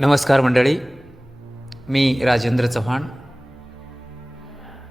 नमस्कार मंडळी मी राजेंद्र चव्हाण.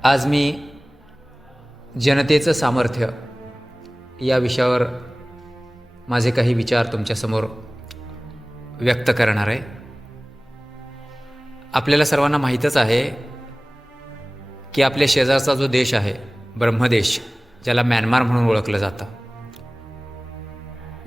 आज मी जनतेचं सामर्थ्य या विषयावर माझे काही विचार तुमच्यासमोर व्यक्त करणार आहे. आपल्याला सर्वांना माहीतच आहे की आपल्या शेजारचा जो देश आहे ब्रह्मदेश ज्याला म्यानमार म्हणून ओळखलं जातं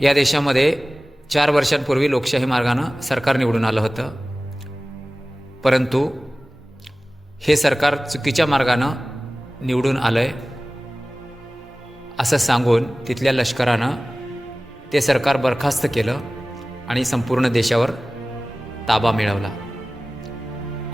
या देशामध्ये चार वर्षांपूर्वी लोकशाही मार्गानं सरकार निवडून आलं होतं. परंतु हे सरकार चुकीच्या मार्गानं निवडून आलं आहे असं सांगून तिथल्या लष्करानं ते सरकार बरखास्त केलं आणि संपूर्ण देशावर ताबा मिळवला.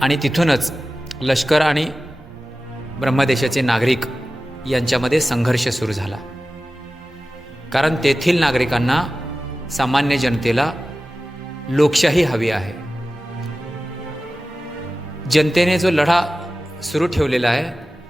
आणि तिथूनच लष्कर आणि ब्रह्मदेशाचे नागरिक यांच्यामध्ये संघर्ष सुरू झाला. कारण तेथील नागरिकांना सामान्य जनतेला लोकशाही हवी आहे. जनतेने जो लढा सुरू ठेवलेला आहे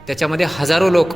त्याच्यामध्ये हजारो लोक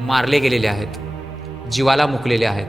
मारले गेलेले आहेत जीवाला मुकलेले आहेत.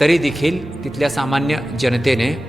तरी देखील तिथल्या सामान्य जनतेने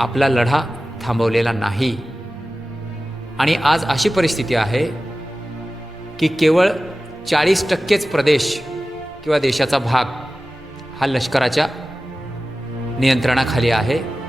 आपला लढा थांबवलेला नाही. आणि आज अशी परिस्थिती आहे की केवळ चाळीस टक्केच प्रदेश किंवा देशाचा भाग हा लष्कराच्या नियंत्रणाखाली आहे.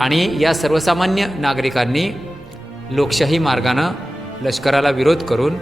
आणि या सर्वसामान्य नागरिकांनी लोकशाही मार्गानं लष्कराला विरोध करून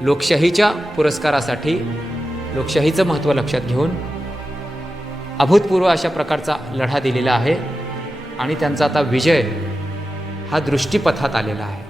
लोकशाहीच्या पुरस्कारासाठी लोकशाहीचं महत्त्व लक्षात घेऊन अभूतपूर्व अशा प्रकारचा लढा दिलेला आहे आणि त्यांचा आता विजय हा दृष्टीपथात आलेला आहे.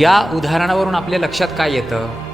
या उदाहरणावरून आपल्या लक्षात काय येतं?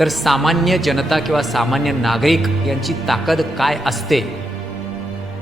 तर सामान्य जनता किंवा सामान्य नागरिक यांची ताकद काय असते?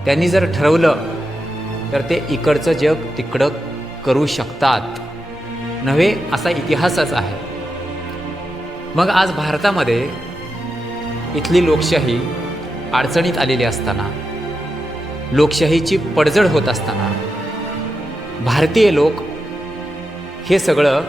त्यांनी जर ठरवलं तर ते इकडचं जग तिकडं करू शकतात. नव्हे असा इतिहासच आहे. मग आज भारतामध्ये इथली लोकशाही अडचणीत आलेली असताना लोकशाहीची पडझड होत असताना भारतीय लोक हे सगळं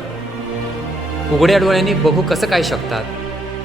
उघड्या डोळ्यांनी बघू कसं काय शकतात?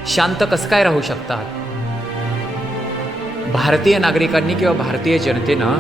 शांत कसं काय राहू शकतात? भारतीय नागरिकांनी किंवा भारतीय जनतेनं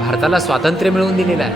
भारताला स्वातंत्र्य मिळवून दिलेलं आहे.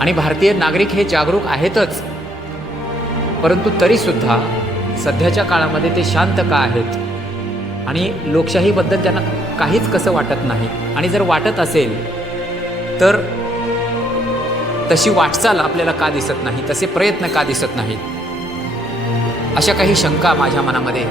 आणि भारतीय नागरिक हे जागरूक आहेतच. परंतु तरीसुद्धा सध्याच्या काळामध्ये ते शांत का आहेत? आणि लोकशाहीबद्दल त्यांना काहीच कसं वाटत नाही? आणि जर वाटत असेल तर तशी वाटचाल आपल्याला का दिसत नाही? तसे प्रयत्न का दिसत नाहीत? अशा काही शंका माझ्या मनामध्ये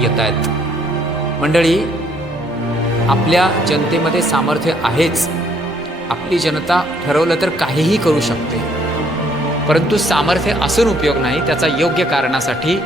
येत आहेत. मंडळी आपल्या जनतेमध्ये सामर्थ्य आहेच. आपली जनता ठरवलं तर काहीही करू शकते. परंतु सामर्थ्य असून उपयोग नाही त्याचा योग्य कारणासाठी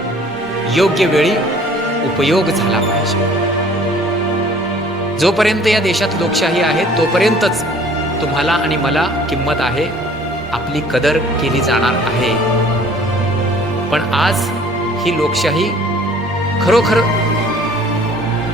योग्य वेळी उपयोग झाला पाहिजे. जोपर्यंत या देशात लोकशाही आहे तोपर्यंतच तुम्हाला आणि मला किंमत आहे आपली कदर केली जाणार आहे. पण आज ही लोकशाही खरोखर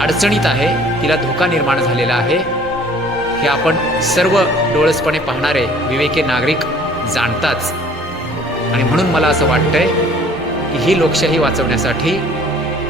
अडचणीत आहे तिला धोका निर्माण झालेला आहे. हे आपण सर्व डोळसपणे पाहणारे विवेकी नागरिक जाणताच. आणि म्हणून मला असं वाटतंय की ही लोकशाही वाचवण्यासाठी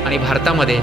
आणि भारतामध्ये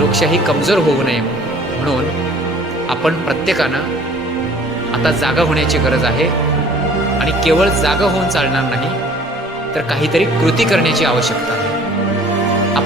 लोकशाही कमजोर होऊ नये म्हणून आपण प्रत्येकानं आता जागा होण्याची गरज आहे. आणि केवळ जागा होऊन चालणार नाही तर काहीतरी कृती करण्याची आवश्यकता आहे.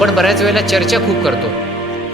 आपण बऱ्याच वेळेला चर्चा खूप करतो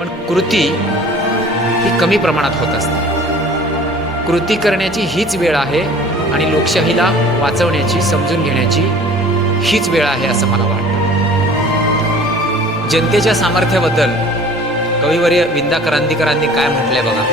पण कृती ही कमी प्रमाणात होत असते. कृती करण्याची हीच वेळ आहे आणि लोकशाहीला वाचवण्याची समजून घेण्याची हीच वेळ आहे असं मला वाटतं. जनतेच्या सामर्थ्याबद्दल कविवर्य विंदा करांदीकरांनी काय म्हटलंय बघा?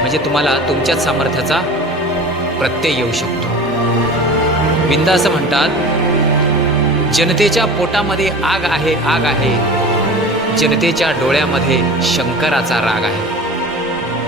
म्हणजे तुम्हाला तुमच्याच सामर्थ्याचा प्रत्यय येऊ शकतो. विंदा असं म्हणतात जनतेच्या पोटामध्ये आग आहे आग आहे. जनतेच्या डोळ्यामध्ये शंकराचा राग आहे.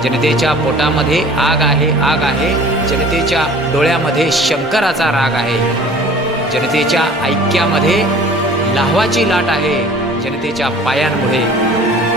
जनतेच्या पोटामध्ये आग आहे आग आहे. जनतेच्या डोळ्यामध्ये शंकराचा राग आहे. जनतेच्या ऐक्यामध्ये लाहवाची लाट आहे. जनतेच्या पायांमुळे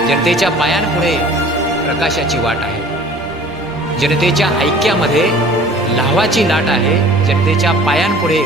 जनतेच्या पायांमुळे प्रकाशाची वाट आहे. जनतेच्या ऐक्यामध्ये लाहवाची लाट आहे. जनतेच्या पायांपुढे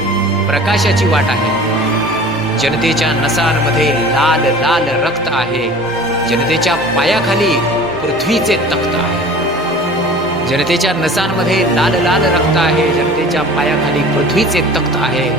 प्रकाशाची वाट आहे. जनतेच्या नसांमध्ये लाल लाल रक्त आहे. जनतेच्या पायाखाली पृथ्वीचे तख्त आहे. जनतेच्या नसांमध्ये लाल लाल रक्त आहे. जनतेच्या पायाखाली पृथ्वीचे तख्त आहे.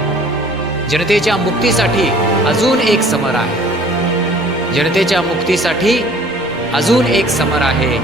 जनतेच्या मुक्तीसाठी अजून एक समर आहे. जनतेच्या मुक्तीसाठी अजून एक समर आहे.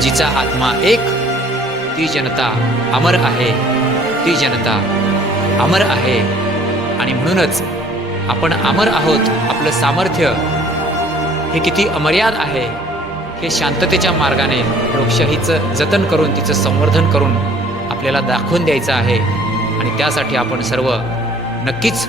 जिचा आत्मा एक ती जनता अमर आहे. ती जनता अमर आहे. आणि म्हणूनच आपण अमर आहोत आपलं सामर्थ्य. हे किती अमर्याद आहे हे शांततेच्या मार्गाने लोकशाहीचं जतन करून तिचं संवर्धन करून आपल्याला दाखवून द्यायचं आहे. आणि त्यासाठी आपण सर्व नक्कीच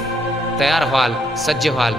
तयार व्हाल सज्ज व्हाल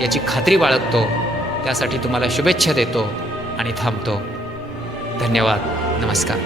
याची खात्री बाळगतो. त्यासाठी तुम्हाला शुभेच्छा देतो आणि थांबतो. धन्यवाद. नमस्कार.